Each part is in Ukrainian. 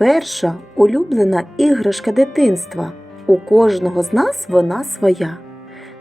Перша улюблена іграшка дитинства. У кожного з нас вона своя.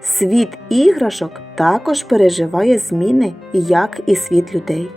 Світ іграшок також переживає зміни, як і світ людей.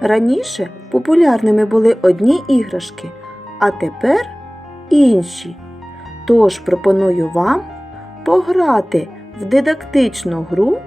Раніше популярними були одні іграшки, а тепер інші. Тож пропоную вам пограти в дидактичну гру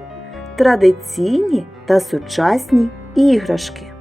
традиційні та сучасні іграшки.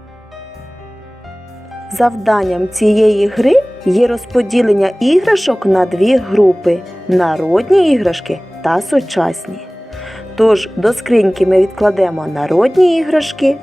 Завданням цієї гри є розподілення іграшок на дві групи народні іграшки та сучасні. Тож до скриньки ми відкладемо народні іграшки,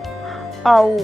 а у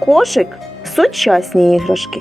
кошик сучасні іграшки.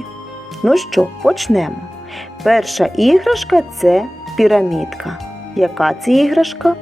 Ну що, почнемо. Перша іграшка це пірамідка. Яка це іграшка?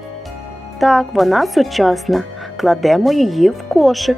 Так, вона сучасна. Кладемо її в кошик.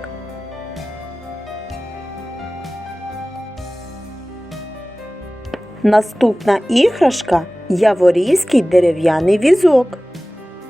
Наступна іграшка яворівський дерев'яний візок.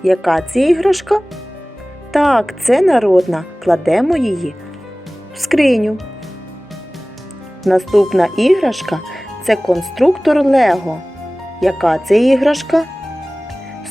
Яка це іграшка? Так, це народна. Кладемо її в скриню. Наступна іграшка це конструктор Лего. Яка це іграшка?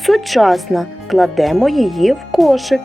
Сучасна. Кладемо її в кошик.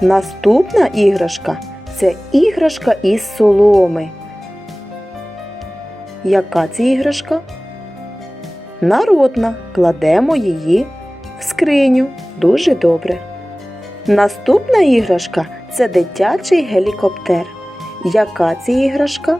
Наступна іграшка це іграшка із соломи. Яка це іграшка? Народна. Кладемо її в скриню. Дуже добре. Наступна іграшка це дитячий гелікоптер. Яка це іграшка?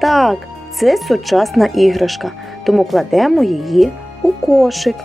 Так, це сучасна іграшка, тому кладемо її у кошик.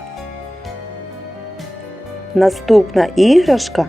Наступна іграшка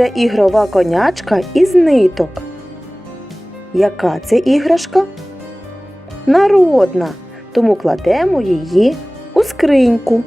це ігрова конячка із ниток. Яка це іграшка? Народна, тому кладемо її у скриньку.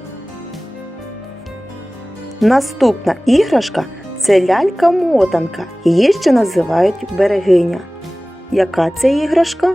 Наступна іграшка це лялька-мотанка. Її ще називають берегиня. Яка це іграшка?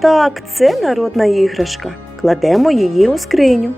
Так, це народна іграшка. Кладемо її у скриню.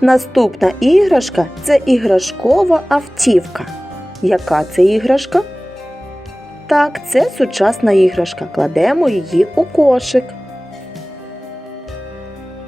Наступна іграшка це іграшкова автівка. Яка це іграшка? Так, це сучасна іграшка. Кладемо її у кошик.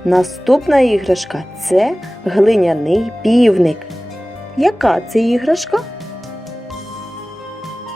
Наступна іграшка це глиняний півник. Яка це іграшка?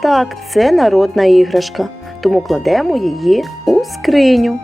Так, це народна іграшка, тому кладемо її у скриню.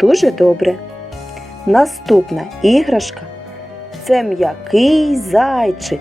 Дуже добре. Наступна іграшка це м'який зайчик.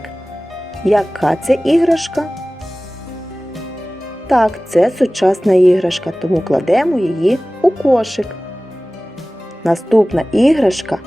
Яка це іграшка? Так, це сучасна іграшка, тому кладемо її у кошик. Наступна іграшка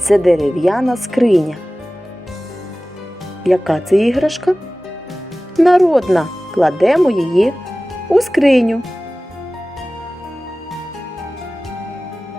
це дерев'яна скриня. Яка це іграшка? Народна. Кладемо її у скриню.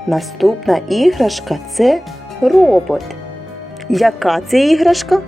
Наступна іграшка це робот. Яка це іграшка?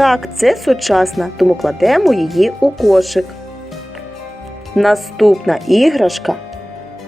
Так, це сучасна, тому кладемо її у кошик. Наступна іграшка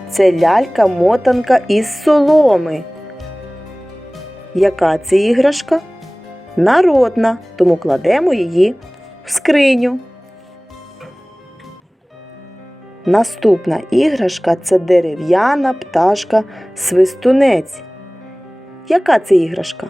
це лялька-мотанка із соломи. Яка це іграшка? Народна, тому кладемо її в скриню. Наступна іграшка це дерев'яна пташка свистунець. Яка це іграшка?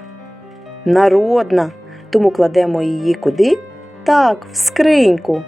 Народна, тому кладемо її куди? Так, в скриньку.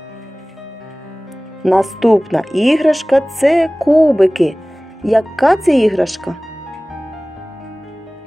Наступна іграшка це кубики. Яка це іграшка?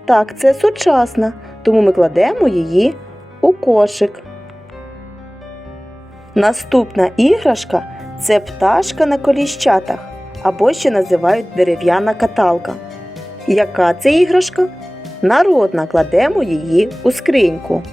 Так, це сучасна, тому ми кладемо її у кошик. Наступна іграшка це пташка на коліщатах або ще називають дерев'яна каталка. Яка це іграшка? Народна кладемо її у скриньку.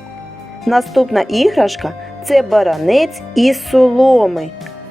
Наступна іграшка це баранець із соломи.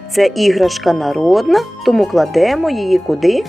Це іграшка народна, тому кладемо її куди?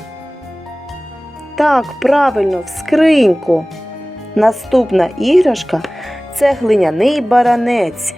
Так, правильно, в скриньку. Наступна іграшка це глиняний баранець.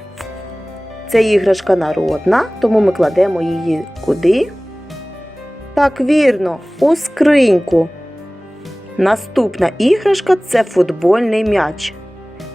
Це іграшка народна, тому ми кладемо її куди? Так, вірно, у скриньку. Наступна іграшка це футбольний м'яч.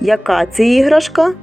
Яка це іграшка?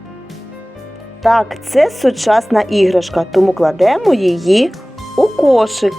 Так, це сучасна іграшка, тому кладемо її у кошик.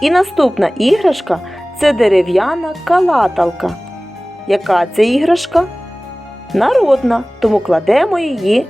І наступна іграшка це дерев'яна калаталка. Яка це іграшка? Народна, тому кладемо її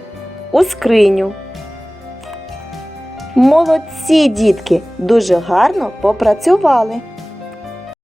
у скриню. Молодці, дітки, дуже гарно попрацювали.